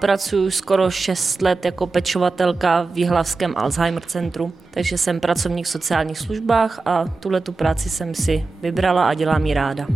Pracuji skoro 6 let jako pečovatelka v Jihlavském Alzheimer centru, takže jsem pracovník v sociálních službách a tuhle tu práci jsem si vybrala a dělám ji ráda.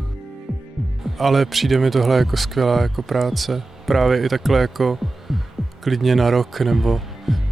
Ale přijde mi tohle jako skvělá jako práce. Právě i takhle jako klidně na rok, nebo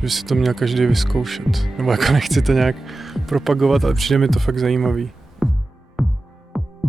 že si to měl každý vyzkoušet. Nebo jako nechci to nějak propagovat, ale přijde mi to fakt zajímavý.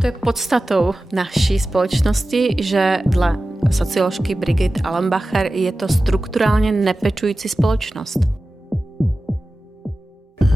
To je podstatou naší společnosti, že dle socioložky Brigitte Allenbacher je to strukturálně nepečující společnost.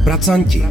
Pracanti.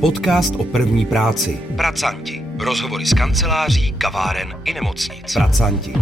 Podcast o první práci. Pracanti. Rozhovory z kanceláří, kaváren i nemocnic. Pracanti.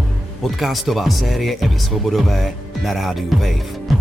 Podcastová série Evy Svobodové na rádiu Wave.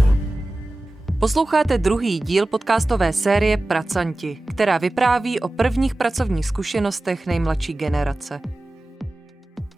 Posloucháte druhý díl podcastové série Pracanti, která vypráví o prvních pracovních zkušenostech nejmladší generace.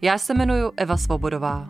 Já se jmenuji Eva Svobodová.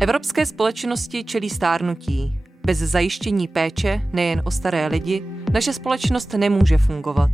Evropské společnosti čelí stárnutí. Bez zajištění péče, nejen o staré lidi, naše společnost nemůže fungovat.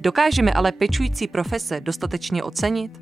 Dokážeme ale pečující profese dostatečně ocenit?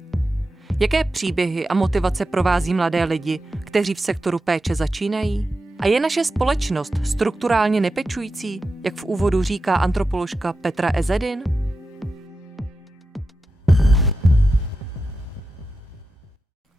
Jaké příběhy a motivace provází mladé lidi, kteří v sektoru péče začínají? A je naše společnost strukturálně nepečující, jak v úvodu říká antropoložka Petra Ezedin?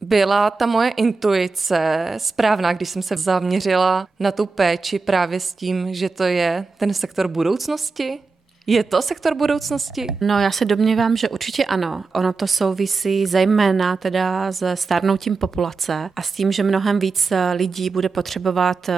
Byla ta moje intuice správná, když jsem se zaměřila na tu péči právě s tím, že to je ten sektor budoucnosti? Je to sektor budoucnosti? No, já se domnívám, že určitě ano. Ono to souvisí zejména teda s stárnoutím populace a s tím, že mnohem víc lidí bude potřebovat eh,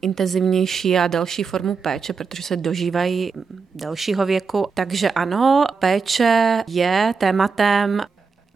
intenzivnější a další formu péče, protože se dožívají dalšího věku. Takže ano, péče je tématem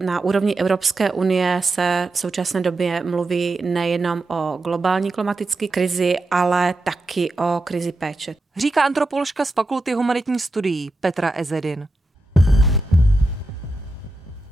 na úrovni Evropské unie se v současné době mluví nejenom o globální klimatické krizi, ale taky o krizi péče. Říká antropoložka z Fakulty humanitních studií Petra Ezedin.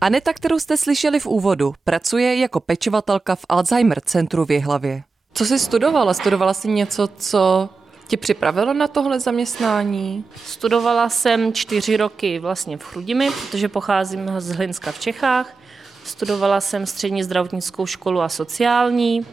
Aneta, kterou jste slyšeli v úvodu, pracuje jako pečovatelka v Alzheimer centru v Jihlavě. Co jsi studovala? Studovala jsi něco, co tě připravilo na tohle zaměstnání? Studovala jsem čtyři roky vlastně v Chrudimi, protože pocházím z Hlinska v Čechách. Studovala jsem střední zdravotnickou školu a sociální,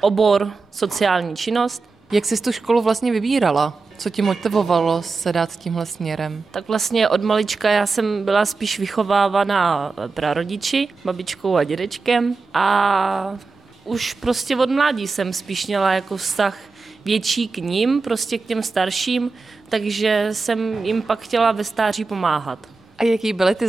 obor sociální činnost. Jak jsi tu školu vlastně vybírala? Co ti motivovalo se dát tímhle směrem? Tak vlastně od malička já jsem byla spíš vychovávaná prarodiči, babičkou a dědečkem a už prostě od mládí jsem spíš měla jako vztah větší k ním, prostě k těm starším, takže jsem jim pak chtěla ve stáří pomáhat. A jaký byly ty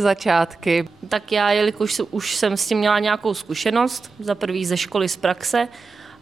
začátky? Tak já, jelikož už jsem s tím měla nějakou zkušenost, za prvý ze školy z praxe,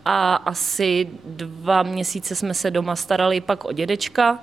a asi dva měsíce jsme se doma starali pak o dědečka,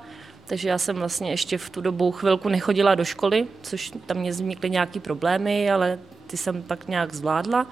takže já jsem vlastně ještě v tu dobu chvilku nechodila do školy, což tam mě vznikly nějaké problémy, ale ty jsem pak nějak zvládla.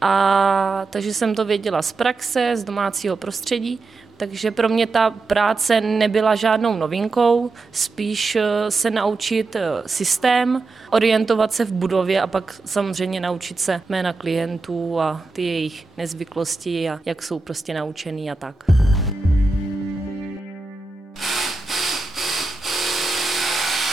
A takže jsem to věděla z praxe, z domácího prostředí takže pro mě ta práce nebyla žádnou novinkou, spíš eh, se naučit eh, systém, orientovat se v budově a pak samozřejmě naučit se jména klientů a ty jejich nezvyklosti a jak jsou prostě naučený a tak.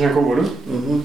Chceš nějakou vodu? Mm-hmm.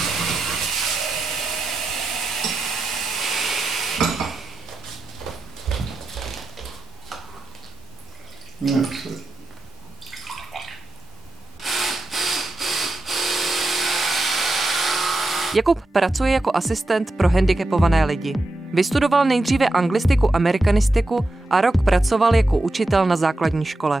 Jakub pracuje jako asistent pro handicapované lidi. Vystudoval nejdříve anglistiku, amerikanistiku a rok pracoval jako učitel na základní škole.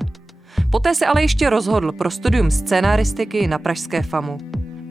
Poté se ale ještě rozhodl pro studium scénaristiky na Pražské FAMu.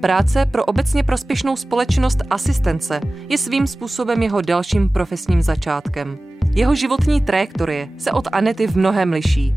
Práce pro obecně prospěšnou společnost asistence je svým způsobem jeho dalším profesním začátkem. Jeho životní trajektorie se od Anety v mnohem liší.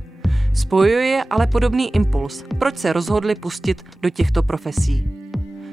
Spojuje ale podobný impuls, proč se rozhodli pustit do těchto profesí.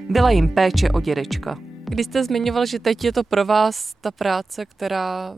Byla jim péče o dědečka. Když jste zmiňoval, že teď je to pro vás ta práce, která,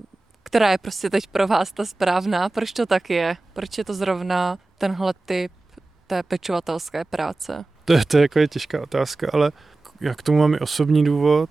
která je prostě teď pro vás ta správná, proč to tak je? Proč je to zrovna tenhle typ té pečovatelské práce? To je, to je jako je těžká otázka, ale já k tomu mám i osobní důvod,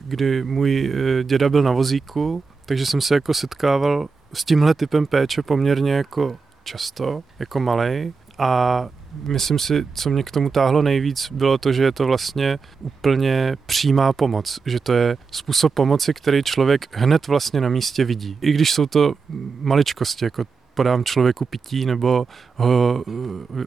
kdy můj eh, děda byl na vozíku, takže jsem se jako setkával s tímhle typem péče poměrně jako často, jako malej. A myslím si, co mě k tomu táhlo nejvíc, bylo to, že je to vlastně úplně přímá pomoc, že to je způsob pomoci, který člověk hned vlastně na místě vidí. I když jsou to maličkosti, jako podám člověku pití, nebo ho eh,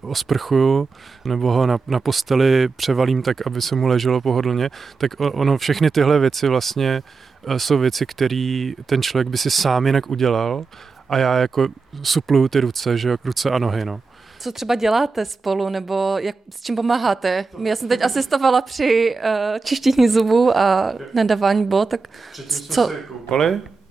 osprchuju, nebo ho na, na posteli převalím tak, aby se mu leželo pohodlně, tak ono, všechny tyhle věci vlastně eh, jsou věci, které ten člověk by si sám jinak udělal a já jako supluju ty ruce, že jo, ruce a nohy, no. Co třeba děláte spolu, nebo jak, s čím pomáháte? Já jsem teď asistovala při uh, čištění zubů a nadávání bod, tak co? Se koupali,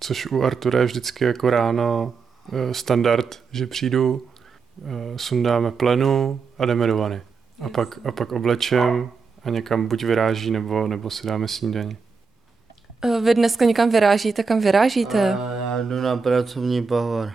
což u Artura je vždycky jako ráno uh, standard, že přijdu, uh, sundáme plenu a jdeme do vany. A pak, a pak oblečem a někam buď vyráží, nebo, nebo si dáme snídaní. Vy dneska někam vyrážíte, kam vyrážíte? A já jdu na pracovní pohovor.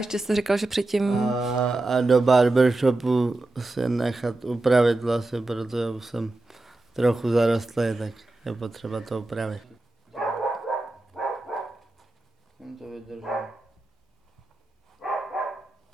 A ještě jste říkal, že předtím... A, a do barbershopu se nechat upravit vlasy, protože už jsem trochu zarostlý, tak je potřeba to upravit.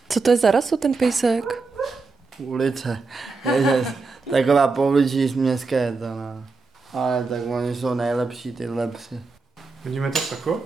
Co to je za rasu, ten pejsek? Ulice. Taková pouličí městské je to, no. Ale tak oni jsou nejlepší, tyhle psy. Vidíme to tako?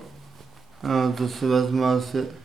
No, to si vezmu asi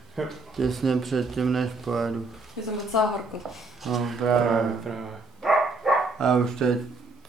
těsně předtím, než pojedu. Je to docela horko. No, právě. Právě, právě. A už teď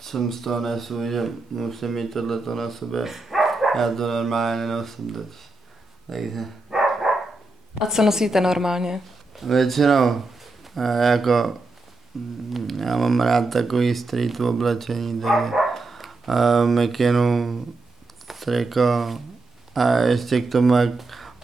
jsem z toho nesu, že musím mít tohleto na sobě. Já to normálně nenosím teď. Takže A co nosíte normálně? většinou jako já mám rád takový street oblečení, takže uh, mikinu, triko a ještě k tomu, jak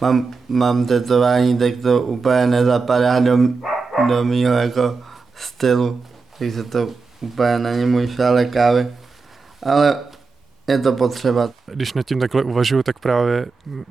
mám, mám tetování, tak to úplně nezapadá do, do mýho jako stylu, takže to úplně není můj šále kávy, ale je to potřeba. Když nad tím takhle uvažuju, tak právě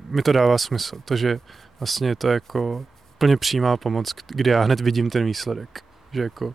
mi to dává smysl. To, že vlastně je to jako plně přímá pomoc, kdy já hned vidím ten výsledek. Že jako uh,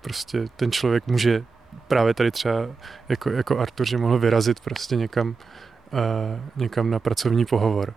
prostě ten člověk může právě tady třeba jako, jako Artur, že mohl vyrazit prostě někam, uh, někam na pracovní pohovor.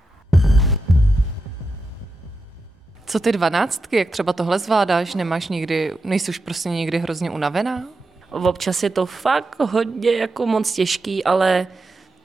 Co ty dvanáctky, jak třeba tohle zvládáš, nemáš nikdy, nejsi už prostě někdy hrozně unavená? Občas je to fakt hodně jako moc těžký, ale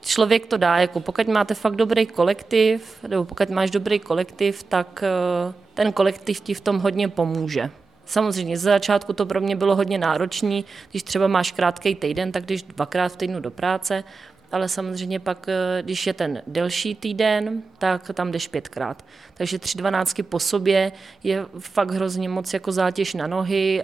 člověk to dá, jako pokud máte fakt dobrý kolektiv, nebo pokud máš dobrý kolektiv, tak eh, ten kolektiv ti v tom hodně pomůže. Samozřejmě, ze začátku to pro mě bylo hodně náročné, když třeba máš krátký týden, tak když dvakrát v týdnu do práce, ale samozřejmě pak, eh, když je ten delší týden, tak tam jdeš pětkrát. Takže tři dvanáctky po sobě je fakt hrozně moc jako zátěž na nohy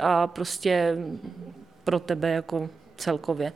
a prostě pro tebe jako celkově.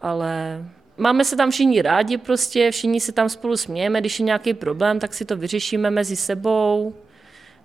Ale máme se tam všichni rádi prostě, všichni se tam spolu smějeme, když je nějaký problém, tak si to vyřešíme mezi sebou.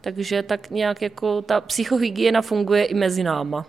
Takže tak nějak jako ta psychohygiena funguje i mezi náma.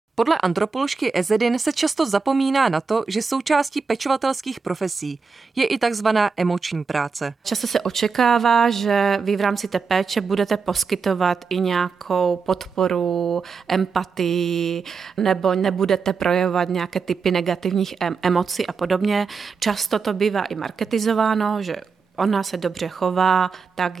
Podle antropoložky Ezedin se často zapomíná na to, že součástí pečovatelských profesí je i takzvaná emoční práce. Často se očekává, že vy v rámci té péče budete poskytovat i nějakou podporu, empatii, nebo nebudete projevovat nějaké typy negativních emocí a podobně. Často to bývá i marketizováno, že ona se dobře chová, tak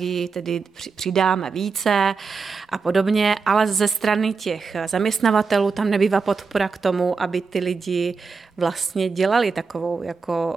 ji tedy přidáme více a podobně, ale ze strany těch zaměstnavatelů tam nebývá podpora k tomu, aby ty lidi vlastně dělali takovou, jako,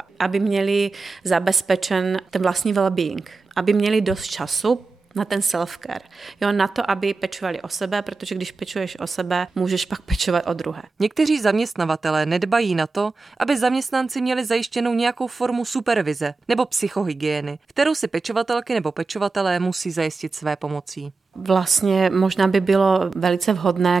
aby měli zabezpečen ten vlastní well-being, aby měli dost času na ten self-care. Jo, na to, aby pečovali o sebe, protože když pečuješ o sebe, můžeš pak pečovat o druhé. Někteří zaměstnavatelé nedbají na to, aby zaměstnanci měli zajištěnou nějakou formu supervize nebo psychohygieny, kterou si pečovatelky nebo pečovatelé musí zajistit své pomocí. Vlastně možná by bylo velice vhodné,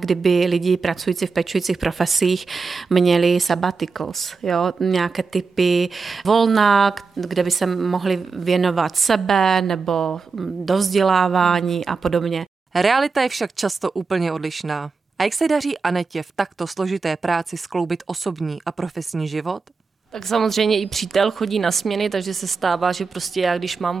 kdyby lidi pracující v pečujících profesích měli sabbaticals, jo? nějaké typy volna, kde by se mohli věnovat sebe nebo do vzdělávání a podobně. Realita je však často úplně odlišná. A jak se daří Anetě v takto složité práci skloubit osobní a profesní život? Tak samozřejmě i přítel chodí na směny, takže se stává, že prostě já, když mám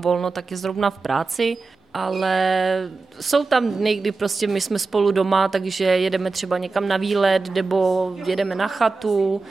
volno, tak je zrovna v práci ale jsou tam dny, kdy prostě my jsme spolu doma, takže jedeme třeba někam na výlet, nebo jedeme na chatu,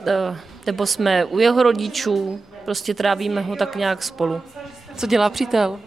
eh, nebo jsme u jeho rodičů, prostě trávíme ho tak nějak spolu. Co dělá přítel?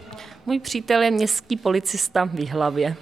Můj přítel je městský policista v Výhlavě.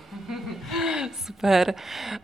Super.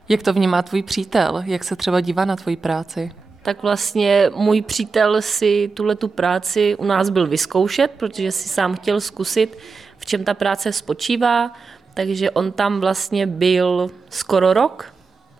Jak to vnímá tvůj přítel? Jak se třeba dívá na tvoji práci? tak vlastně můj přítel si tuhle tu práci u nás byl vyzkoušet, protože si sám chtěl zkusit, v čem ta práce spočívá, takže on tam vlastně byl skoro rok,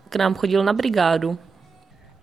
k nám chodil na brigádu.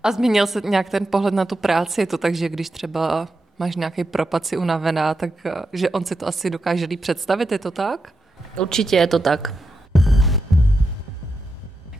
A změnil se nějak ten pohled na tu práci? Je to tak, že když třeba máš nějaký propad si unavená, tak eh, že on si to asi dokáže líp představit, je to tak? Určitě je to tak.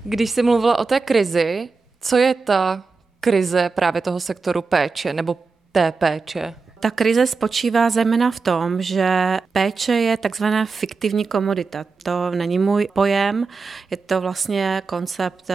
Když jsi mluvila o té krizi, co je ta krize právě toho sektoru péče nebo té péče? Ta krize spočívá zejména v tom, že péče je takzvaná fiktivní komodita. To není můj pojem, je to vlastně koncept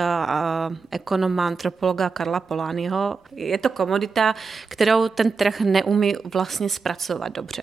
ekonoma, antropologa Karla Polányho. Je to komodita, kterou ten trh neumí vlastně zpracovat dobře.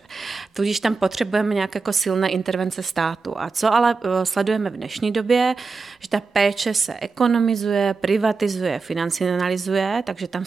Tudíž tam potřebujeme nějaké jako silné intervence státu. A co ale e, sledujeme v dnešní době, že ta péče se ekonomizuje, privatizuje, financionalizuje, takže tam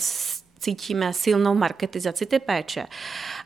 cítíme silnou marketizaci ty péče.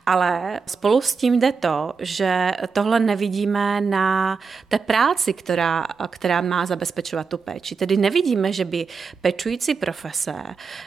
Ale spolu s tím jde to, že tohle nevidíme na té práci, která, která má zabezpečovat tu péči. Tedy nevidíme, že by pečující profese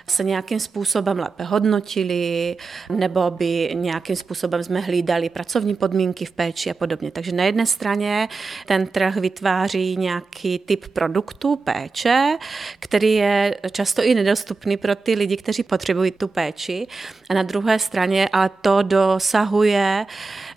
se nějakým způsobem lépe hodnotili, nebo by nějakým způsobem jsme hlídali pracovní podmínky v péči a podobně. Takže na jedné straně ten trh vytváří nějaký typ produktu péče, který je často i nedostupný pro ty lidi, kteří potřebují tu péči. A na druhé straně ale to do dosahuje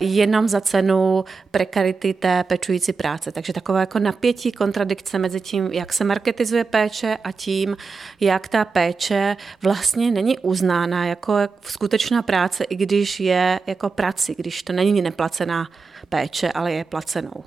jenom za cenu prekarity té pečující práce. Takže takové jako napětí, kontradikce mezi tím, jak se marketizuje péče a tím, jak ta péče vlastně není uznána jako skutečná práce, i když je jako prací, když to není neplacená péče, ale je placenou.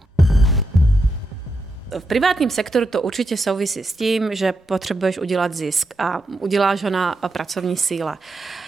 V privátním sektoru to určitě souvisí s tím, že potřebuješ udělat zisk a uděláš ho na pracovní síle.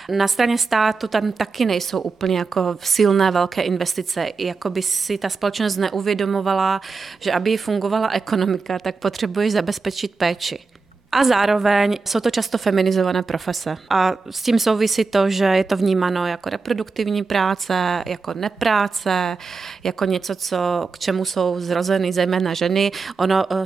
Na straně státu tam taky nejsou úplně jako silné velké investice. Jako by si ta společnost neuvědomovala, že aby fungovala ekonomika, tak potřebuješ zabezpečit péči. A zároveň jsou to často feminizované profese. A s tím souvisí to, že je to vnímáno jako reproduktivní práce, jako nepráce, jako něco, co, k čemu jsou zrozeny zejména ženy. Ono eh,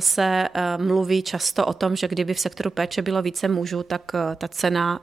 se eh, mluví často o tom, že kdyby v sektoru péče bylo více mužů, tak eh, ta cena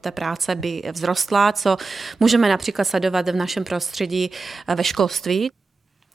té práce by vzrostla, co můžeme například sledovat v našem prostředí ve školství.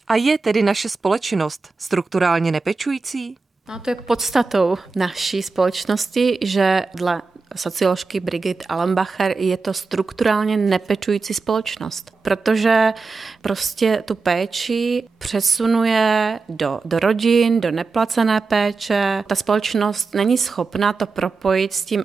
A je tedy naše společnost strukturálně nepečující? No, to je podstatou naší společnosti, že dle socioložky Brigitte Allenbacher je to strukturálně nepečující společnost, protože prostě tu péči přesunuje do, do rodin, do neplacené péče. Ta společnost není schopna to propojit s tím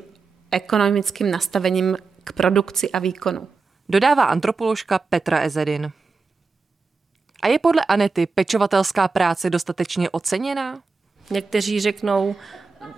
ekonomickým nastavením k produkci a výkonu. Dodává antropoložka Petra Ezedin. A je podle Anety pečovatelská práce dostatečně oceněná? Někteří řeknou,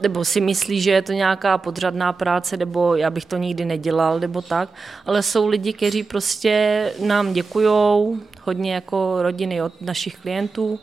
nebo si myslí, že je to nějaká podřadná práce, nebo já bych to nikdy nedělal, nebo tak, ale jsou lidi, kteří prostě nám děkujou, hodně jako rodiny od našich klientů,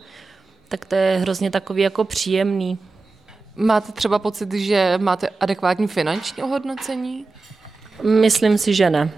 tak to je hrozně takový jako příjemný. Máte třeba pocit, že máte adekvátní finanční ohodnocení? Myslím si, že ne.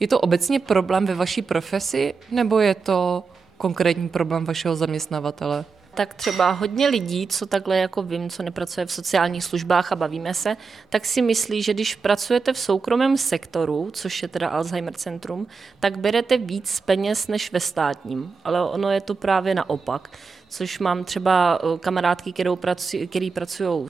Je to obecně problém ve vaší profesi, nebo je to konkrétní problém vašeho zaměstnavatele? Tak třeba hodně lidí, co takhle jako vím, co nepracuje v sociálních službách a bavíme se, tak si myslí, že když pracujete v soukromém sektoru, což je teda Alzheimer centrum, tak berete víc peněz než ve státním. Ale ono je to právě naopak. Což mám třeba eh, kamarádky, kterou pracují, který pracují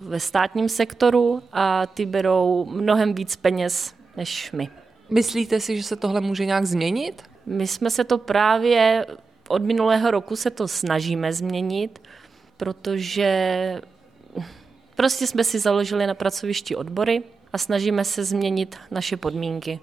ve státním sektoru a ty berou mnohem víc peněz než my. Myslíte si, že se tohle může nějak změnit? My jsme se to právě od minulého roku se to snažíme změnit, protože prostě jsme si založili na pracovišti odbory a snažíme se změnit naše podmínky.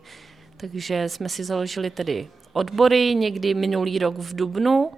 Takže jsme si založili tedy odbory někdy minulý rok v Dubnu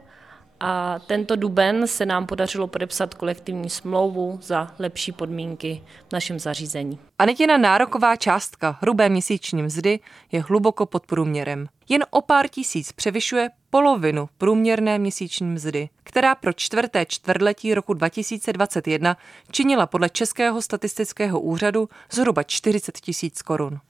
a tento duben se nám podařilo podepsat kolektivní smlouvu za lepší podmínky v našem zařízení. Anetina nároková částka hrubé měsíční mzdy je hluboko pod průměrem. Jen o pár tisíc převyšuje polovinu průměrné měsíční mzdy, která pro čtvrté čtvrtletí roku 2021 činila podle Českého statistického úřadu zhruba 40 tisíc korun.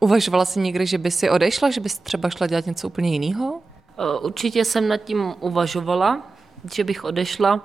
Uvažovala jsi někdy, že by si odešla, že bys třeba šla dělat něco úplně jiného? Eh, určitě jsem nad tím uvažovala, že bych odešla.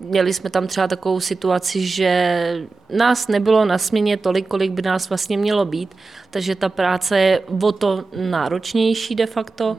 Měli jsme tam třeba takovou situaci, že nás nebylo na směně tolik, kolik by nás vlastně mělo být, takže ta práce je o to náročnější de facto,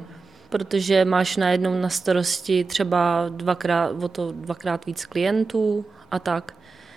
protože máš najednou na starosti třeba dvakrát, o to dvakrát víc klientů a tak.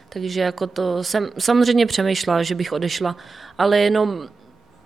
Takže jako to jsem samozřejmě přemýšlela, že bych odešla, ale jenom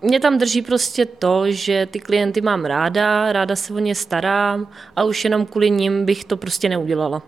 mě tam drží prostě to, že ty klienty mám ráda, ráda se o ně starám a už jenom kvůli ním bych to prostě neudělala.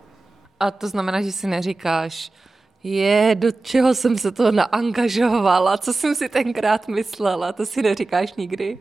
A to znamená, že si neříkáš, je, do čeho jsem se to naangažovala, co jsem si tenkrát myslela, to si neříkáš nikdy?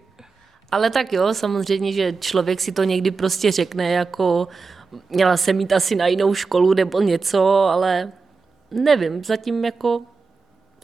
Ale tak jo, samozřejmě, že člověk si to někdy prostě řekne, jako měla jsem mít asi na jinou školu nebo něco, ale nevím, zatím jako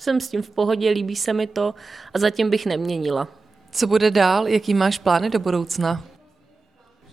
jsem s tím v pohodě, líbí se mi to a zatím bych neměnila. Co bude dál? Jaký máš plány do budoucna?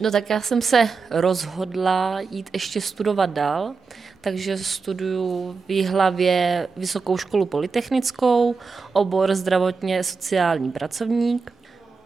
No tak já jsem se rozhodla jít ještě studovat dál, takže studuju v Jihlavě Vysokou školu polytechnickou, obor zdravotně sociální pracovník.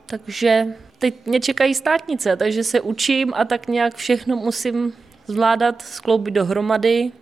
Takže teď mě čekají státnice, takže se učím a tak nějak všechno musím zvládat, skloubit dohromady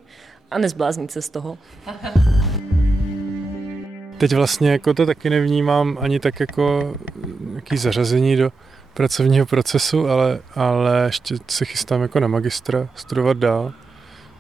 a nezbláznit se z toho. Teď vlastně jako to taky nevnímám ani tak jako nějaký zařazení do pracovního procesu, ale, ale ještě se chystám jako na magistra studovat dál,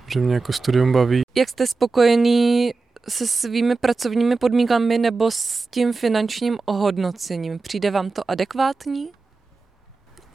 že mě jako studium baví. Jak jste spokojený se svými pracovními podmínkami nebo s tím finančním ohodnocením? Přijde vám to adekvátní?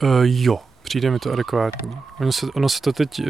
Uh, jo, přijde mi to adekvátní. Ono se, ono se to teď uh,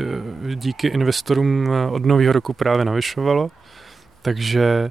díky investorům uh, od nového roku právě navyšovalo, takže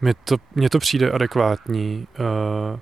mně to, mně to přijde adekvátní. Uh,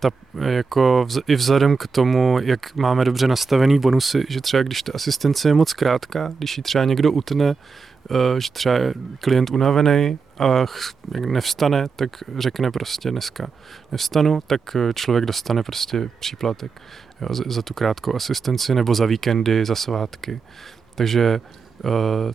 ta, jako vz, i vzhledem k tomu, jak máme dobře nastavený bonusy, že třeba když ta asistence je moc krátká, když ji třeba někdo utne, uh, že třeba je klient unavený a jak nevstane, tak řekne prostě dneska nevstanu, tak člověk dostane prostě příplatek jo, za, za tu krátkou asistenci nebo za víkendy, za svátky. Takže uh,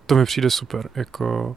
to mi přijde super. Jako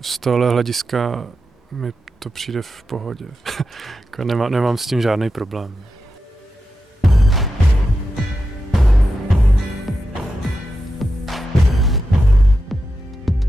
z tohle hlediska mi to přijde v pohodě. Jako nemá, nemám s tím žádný problém.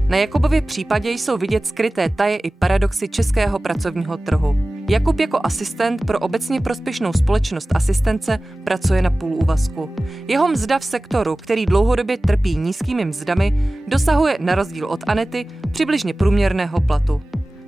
Na Jakubově případě jsou vidět skryté taje i paradoxy českého pracovního trhu. Jakub jako asistent pro obecně prospěšnou společnost asistence pracuje na půl úvazku. Jeho mzda v sektoru, který dlouhodobě trpí nízkými mzdami, dosahuje na rozdíl od Anety přibližně průměrného platu.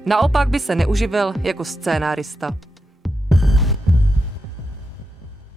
Naopak by se neuživil jako scénárista.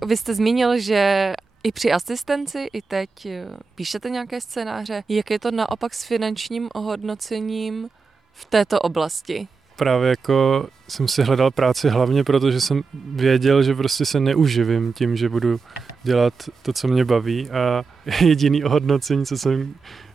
Vy jste zmínil, že i při asistenci, i teď eh, píšete nějaké scénáře. Jak je to naopak s finančním ohodnocením v této oblasti? Právě jako jsem si hledal práci hlavně proto, že jsem věděl, že prostě se neuživím tím, že budu dělat to, co mě baví. A jediný ohodnocení, co jsem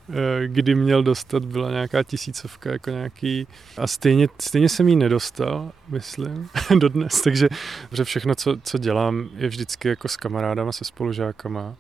Eh, kdy měl dostat, byla nějaká tisícovka, jako nějaký, a stejně, stejně jsem jí nedostal, myslím, dodnes, takže že všechno, co, co dělám, je vždycky jako s kamarádama, se spolužákama.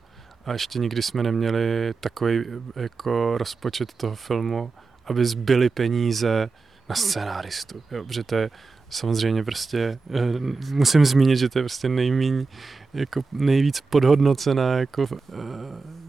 A ještě nikdy jsme neměli takový jako rozpočet toho filmu, aby zbyly peníze na scénáristu, jo, protože to je samozřejmě prostě, eh, musím zmínit, že to je prostě nejmíň, jako nejvíc podhodnocená jako eh,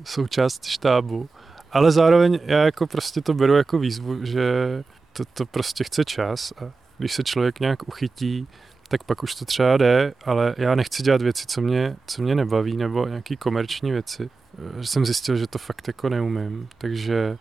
součást štábu ale zároveň já jako prostě to beru jako výzvu, že to, to prostě chce čas a když se člověk nějak uchytí, tak pak už to třeba jde, ale já nechci dělat věci, co mě, co mě nebaví, nebo nějaký komerční věci. Že jsem zjistil, že to fakt jako neumím, takže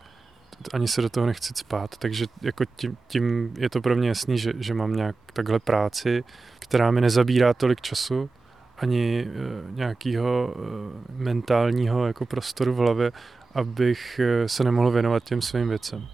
ani se do toho nechci spát, takže jako tím, tím je to pro mě jasný, že, že mám nějak takhle práci, která mi nezabírá tolik času, ani e, nějakého e, mentálního jako prostoru v hlavě abych eh, se nemohl věnovat těm svým věcem.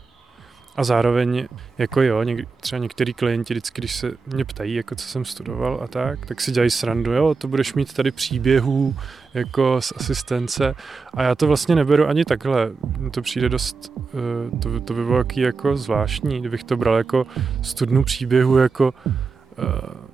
A zároveň, jako jo, něk, třeba některý klienti vždycky, když se mě ptají, jako co jsem studoval a tak, tak si dělají srandu, jo, to budeš mít tady příběhů jako z asistence. A já to vlastně neberu ani takhle, to přijde dost, eh, to, to by bylo jaký jako zvláštní, kdybych to bral jako studnu příběhu jako eh,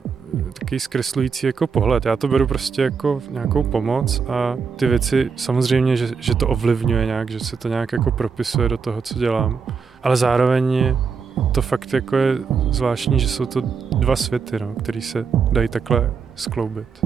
takový zkreslující jako pohled. Já to beru prostě jako nějakou pomoc a ty věci samozřejmě, že, že to ovlivňuje nějak, že se to nějak jako propisuje do toho, co dělám. Ale zároveň to fakt jako je zvláštní, že jsou to dva světy, no, který se dají takhle skloubit.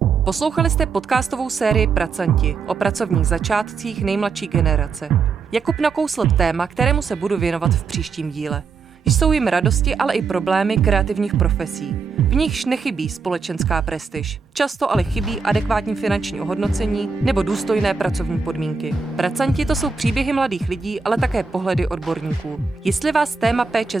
Poslouchali jste podcastovou sérii Pracanti o pracovních začátcích nejmladší generace. Jakub nakousl téma, kterému se budu věnovat v příštím díle. Jsou jim radosti, ale i problémy kreativních profesí. V nichž nechybí společenská prestiž. Často ale chybí adekvátní finanční ohodnocení nebo důstojné pracovní podmínky. Pracanti to jsou příběhy mladých lidí, ale také pohledy odborníků. Jestli vás téma péče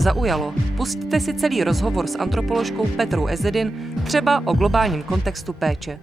zaujalo, pustíte si celý rozhovor s antropoložkou Petrou Ezedin třeba o globálním kontextu péče.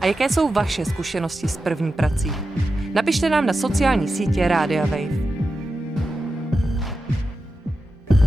A jaké jsou vaše zkušenosti s první prací? Napište nám na sociální sítě Rádia Wave.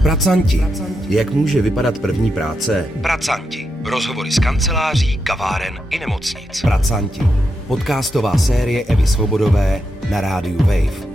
Pracanti. Jak může vypadat první práce? Pracanti. Rozhovory z kanceláří, kaváren i nemocnic. Pracanti. Podcastová série Evy Svobodové na rádiu Wave.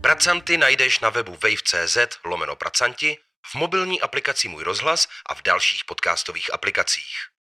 Pracanty najdeš na webu wave.cz lomeno pracanti, v mobilní aplikaci Můj rozhlas a v dalších podcastových aplikacích.